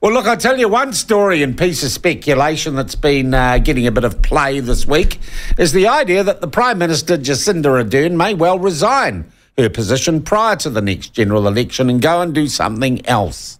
Well, look, I'll tell you one story and piece of speculation that's been uh, getting a bit of play this week is the idea that the Prime Minister, Jacinda Ardern, may well resign her position prior to the next general election and go and do something else.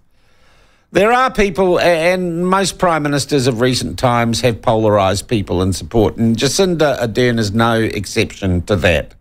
There are people, and most prime ministers of recent times have polarised people in support, and Jacinda Ardern is no exception to that.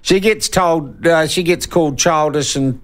She gets told, uh, she gets called childish and,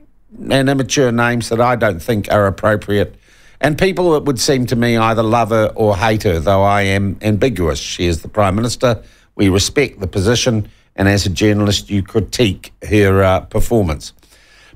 and immature names that I don't think are appropriate. And people, it would seem to me, either love her or hate her, though I am ambiguous. She is the Prime Minister. We respect the position, and as a journalist, you critique her uh, performance.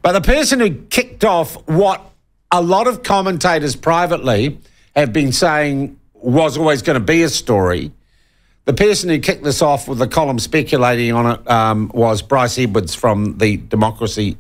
But the person who kicked off what a lot of commentators privately have been saying was always going to be a story. The person who kicked this off with the column speculating on it um, was Bryce Edwards from the Democracy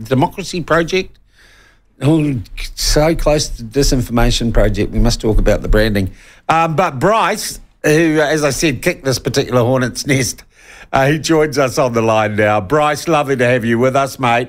Democracy Project. Oh, so close to disinformation project. We must talk about the branding. Um, but Bryce, who, as I said, kicked this particular hornet's nest, uh, he joins us on the line now. Bryce, lovely to have you with us, mate.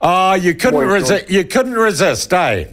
Oh, you couldn't resist. You couldn't resist, eh?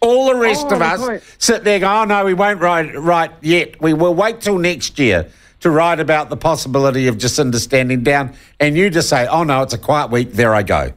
All the rest oh, of us right. sit there going, oh, no, we won't write, write yet. We will wait till next year to write about the possibility of Jacinda standing down. And you just say, oh, no, it's a quiet week. There I go.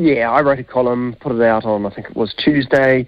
Yeah, I wrote a column, put it out on, I think it was Tuesday.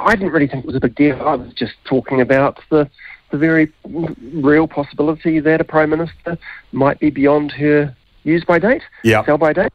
I didn't really think it was a big deal. I was just talking about the, the very real possibility that a Prime Minister might be beyond her use by date, yeah. sell by date.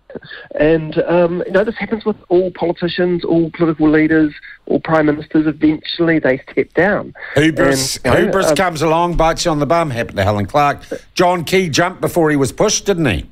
And, um, you know, this happens with all politicians, all political leaders, all prime ministers. Eventually they step down. Hubris, and, you know, Hubris um, comes along, bites you on the bum. Happened to Helen Clark. John Key jumped before he was pushed, didn't he?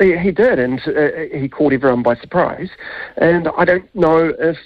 He, he did, and uh, he caught everyone by surprise. And I don't know if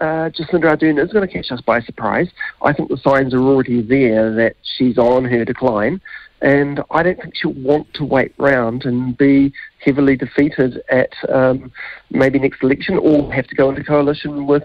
uh, Jacinda Ardern is going to catch us by surprise. I think the signs are already there that she's on her decline. And I don't think she'll want to wait round and be heavily defeated at um, maybe next election or have to go into coalition with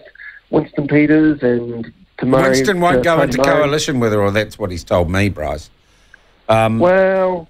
Winston Peters and Tamari. Winston won't go into coalition with her, or that's what he's told me, Bryce. Um, well,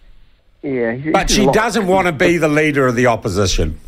yeah. But she doesn't want to be the leader of the opposition.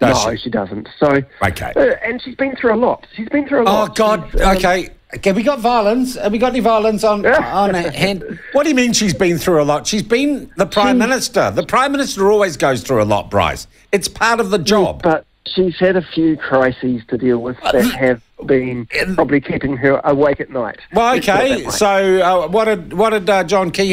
no, she? she? doesn't. So okay, uh, and she's been through a lot. She's been through a oh, lot. Oh God. Um, okay. Have we got violence? Have we got any violence on on hand? What do you mean she's been through a lot? She's been the prime she, minister. The prime minister always goes through a lot, Bryce. It's part of the job. But she's had a few crises to deal with that have been probably keeping her awake at night. Well, okay. So uh, what did what did uh, John Key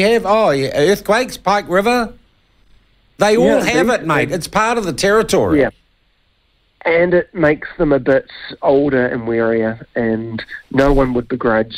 have? Oh, yeah, earthquakes, Pike River. They all yeah, have it, mate. It's part of the territory. Yeah and it makes them a bit older and wearier, and no one would begrudge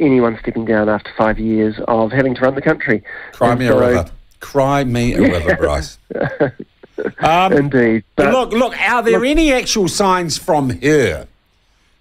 anyone stepping down after five years of having to run the country. Cry me so, a river. Cry me a river, Bryce. um, Indeed. But look, look, are there look, any actual signs from her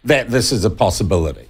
that this is a possibility?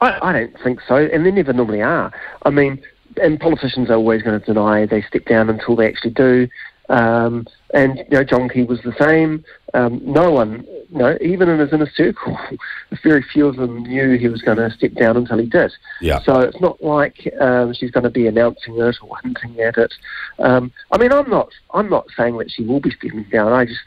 I, I don't think so, and they never normally are. I mean, and politicians are always going to deny they step down until they actually do. Um, and you know, John Key was the same. Um, no one, you know, even in his inner circle, very few of them knew he was going to step down until he did. Yeah. So it's not like um, she's going to be announcing it or hinting at it. Um, I mean, I'm not, I'm not saying that she will be stepping down. I just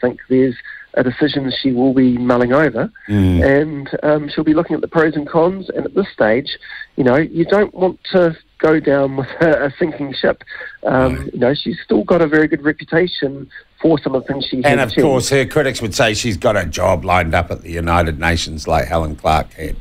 think there's a decision she will be mulling over, mm. and um, she'll be looking at the pros and cons. And at this stage, you know, you don't want to go down with a, sinking ship. Um, You know, she's still got a very good reputation for some of the things she And of course, her critics would say she's got a job lined up at the United Nations like Helen Clark had.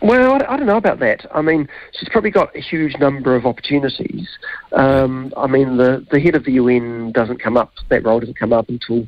Well, I, I don't know about that. I mean, she's probably got a huge number of opportunities. Um, I mean, the, the head of the UN doesn't come up, that role doesn't come up until,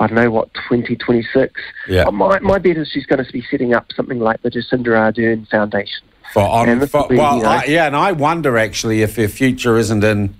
I don't know, what, 2026. Yeah. My, my bet is she's going to be setting up something like the Jacinda Ardern Foundation. For on, for, be, well, you know, I, yeah, and I wonder actually if her future isn't in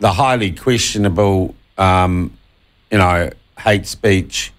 the highly questionable, um, you know, hate speech,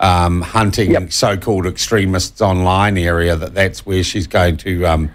um, hunting yep. so-called extremists online area. That that's where she's going to. Um,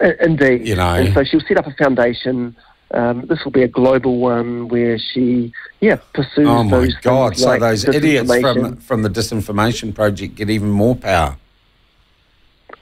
Indeed, you know, and so she'll set up a foundation. Um, this will be a global one where she, yeah, pursues. Oh my God! So like those idiots from from the disinformation project get even more power.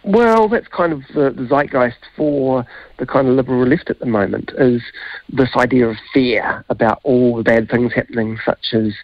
Well, that's kind of the, the, zeitgeist for the kind of liberal left at the moment is this idea of fear about all the bad things happening, such as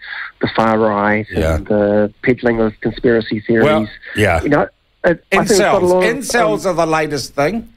the far right yeah. and the peddling of conspiracy theories. Well, yeah. You know, it, incels. Of, incels um, are the latest thing.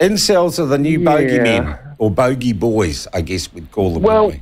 Incels are the new yeah. bogeymen, or bogey boys, I guess we'd call them. Well,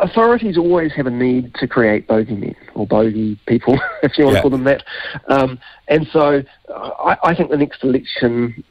authorities always have a need to create bogeymen or bogey people, if you want yeah. to call them that. Um, and so I, I, think the next election,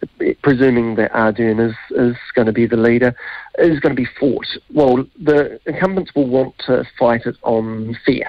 presuming that Ardern is, is going to be the leader, is going to be fought. Well, the incumbents will want to fight it on fear.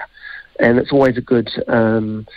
And it's always a good um,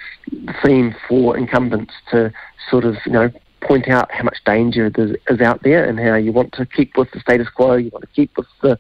theme for incumbents to sort of, you know, point out how much danger is out there and how you want to keep with the status quo, you want to keep with the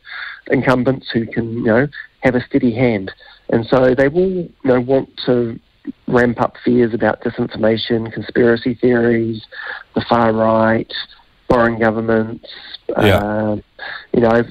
incumbents who can, you know, have a steady hand. And so they will, you know, want to ramp up fears about disinformation, conspiracy theories, the far right, foreign governments, yeah. uh, you know,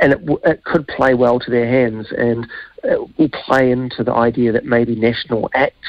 and it, it could play well to their hands and it will play into the idea that maybe national act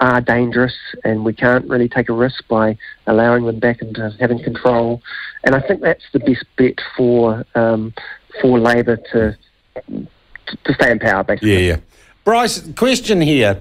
are dangerous and we can't really take a risk by allowing them back into having control. And I think that's the best bet for um, for Labour to to stay in power, basically. Yeah, yeah. Bryce, question here.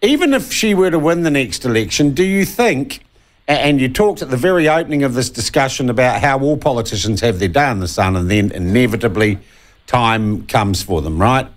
Even if she were to win the next election, do you think, and you talked at the very opening of this discussion about how all politicians have their day in the sun and then inevitably time comes for them, right?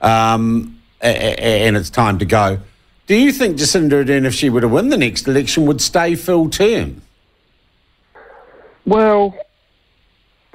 Um, and it's time to go. Do you think Jacinda Ardern, if she were to win the next election, would stay full term? Well,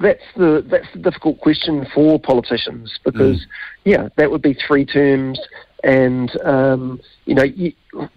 that's the that's the difficult question for politicians because mm. yeah, that would be three terms, and um, you know, you,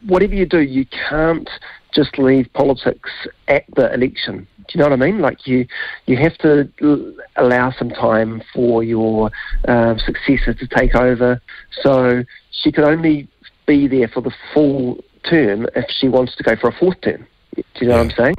whatever you do, you can't just leave politics at the election. Do you know what I mean? Like you, you have to l- allow some time for your uh, successor to take over. So she could only be there for the full term if she wants to go for a fourth term. Do you know yeah. what I'm saying?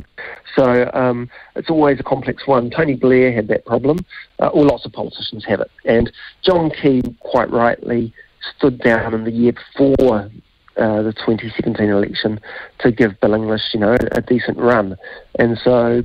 So um, it's always a complex one. Tony Blair had that problem, uh, or lots of politicians have it. And John Key, quite rightly, stood down in the year before uh, the 2017 election to give Bill English, you know, a decent run. And so,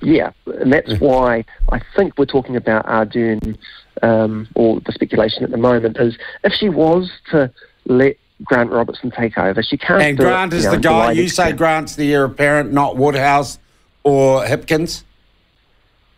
yeah, and that's why I think we're talking about Ardern, um, or the speculation at the moment is if she was to let Grant Robertson take over. She can't. And Grant it, is you know, the guy. You say Grant's the heir apparent, not Woodhouse or Hipkins.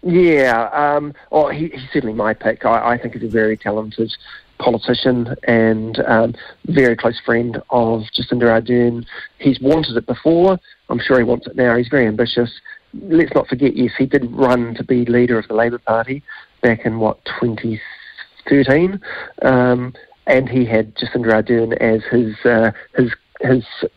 Yeah, um, oh, he, he's certainly my pick. I, I, think he's a very talented politician and um, very close friend of Jacinda Ardern. He's wanted it before. I'm sure he wants it now. He's very ambitious. Let's not forget, yes, he did run to be leader of the Labour Party back in what 2013. Um, and he had Jacinda Ardern as his uh, his his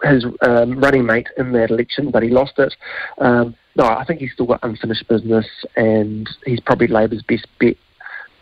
his um, running mate in that election, but he lost it. Um, no, I think he's still got unfinished business, and he's probably Labour's best bet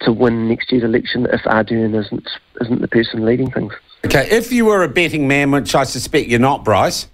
to win next year's election if Ardern isn't isn't the person leading things. Okay, if you were a betting man, which I suspect you're not, Bryce,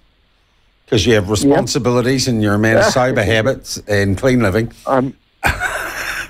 because you have responsibilities yep. and you're a man of sober habits and clean living. Um,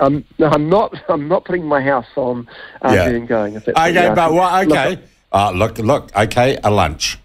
I'm, no, I'm not. I'm not putting my house on uh, yeah. going. If okay, but what? Okay, look, uh, look, look. Okay, a lunch.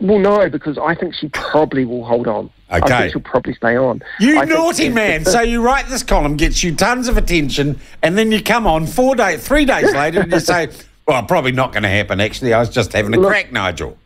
Well, no, because I think she probably will hold on. Okay. I think she'll probably stay on. You I naughty man. so you write this column, gets you tons of attention, and then you come on four days, three days later, and you say, well, probably not going to happen, actually. I was just having a look, crack, Nigel.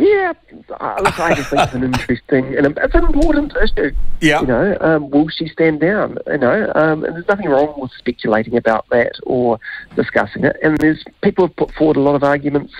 Yeah, uh, look, I just think it's an interesting and it's an important issue. Yeah. You know, um, will she stand down? You know, um, and there's nothing wrong with speculating about that or discussing it. And there's people have put forward a lot of arguments,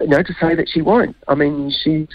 you know, to say that she won't. I mean, she's.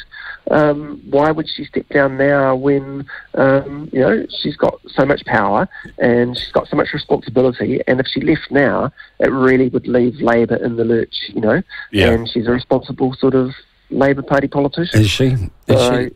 Um, why would she step down now when um, you know she's got so much power and she's got so much responsibility? And if she left now, it really would leave Labour in the lurch, you know. Yeah. And she's a responsible sort of Labour Party politician. Is she? Is she?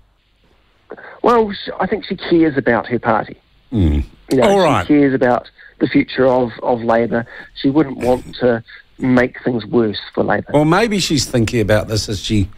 Well, I think she cares about her party. Mm. You know, All she cares about the future of, of Labour. She wouldn't want to make things worse for Labour. Well, maybe she's thinking about this as she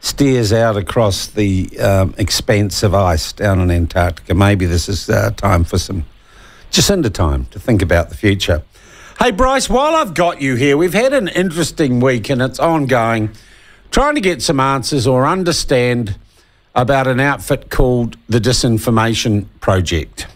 steers out across the um, expanse of ice down in Antarctica. Maybe this is uh, time for some Jacinda time to think about the future. Hey, Bryce, while I've got you here, we've had an interesting week and it's ongoing trying to get some answers or understand about an outfit called the Disinformation Project.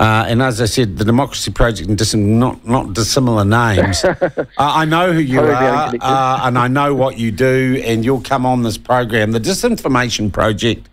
Uh, and as I said, the Democracy Project and Disin- not not dissimilar names. uh, I know who you are, uh, and I know what you do, and you'll come on this program. The Disinformation Project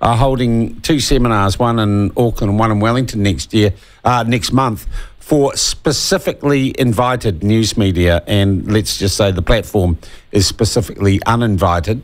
are holding two seminars, one in Auckland and one in Wellington next year, uh, next month, for specifically invited news media, and let's just say the platform is specifically uninvited.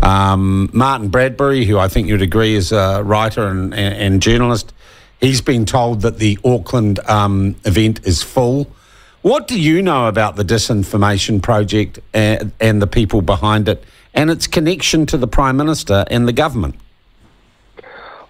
Um, Martyn Bradbury, who I think you'd agree is a writer and, and, and journalist, he's been told that the Auckland um, event is full. What do you know about the Disinformation Project and, and the people behind it and its connection to the Prime Minister and the government?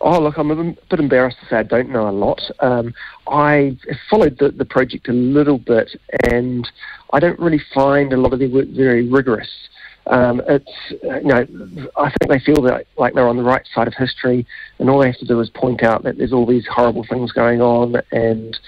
Oh, look, I'm a bit embarrassed to say I don't know a lot. Um, I followed the, the project a little bit, and I don't really find a lot of their work very rigorous. Um, it's, uh, you know, I think they feel that like they're on the right side of history, and all they have to do is point out that there's all these horrible things going on. And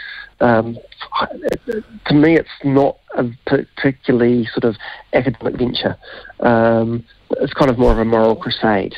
um, to me, it's not a particularly sort of academic venture. Um, it's kind of more of a moral crusade.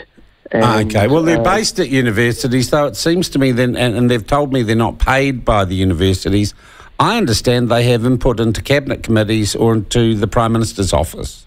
And, okay, well, they're uh, based at universities, though it seems to me then, and, and they've told me they're not paid by the universities. I understand they have input into cabinet committees or into the Prime Minister's office.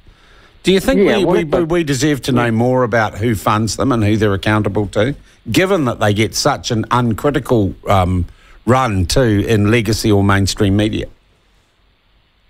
Do you think Yeah, we, we, we deserve to know more about who funds them and who they're accountable to, given that they get such an uncritical um, run too in legacy or mainstream media?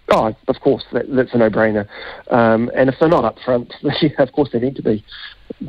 Oh, of course, that, that's a no-brainer. Um, and if they're not up front, of course they need to be,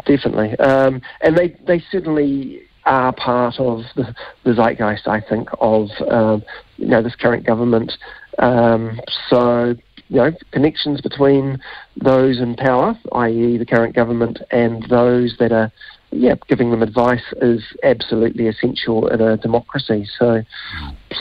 definitely. Um, and they, they certainly are part of the, the zeitgeist, I think, of um, you know this current government. Um, so you know connections between those in power, i.e., the current government, and those that are yeah giving them advice is absolutely essential in a democracy. So,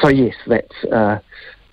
so yes, that's. Uh,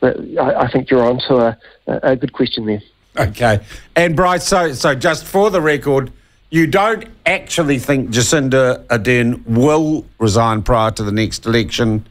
I, I think you're onto a, a good question there. Okay. And Bryce, so so just for the record, you don't actually think Jacinda Ardern will resign prior to the next election,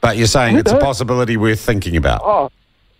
but you're saying it's a possibility worth thinking about. Oh,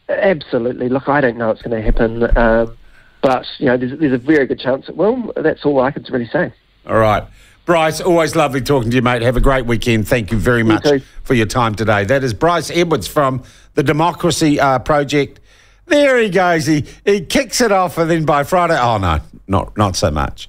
absolutely. Look, I don't know what's going to happen, um, but you know, there's, there's a very good chance it will. That's all I can really say. All right. Bryce, always lovely talking to you, mate. Have a great weekend. Thank you very much too. for your time today. That is Bryce Edwards from the Democracy uh, Project. There he goes. He he kicks it off, and then by Friday, oh no, not not so much.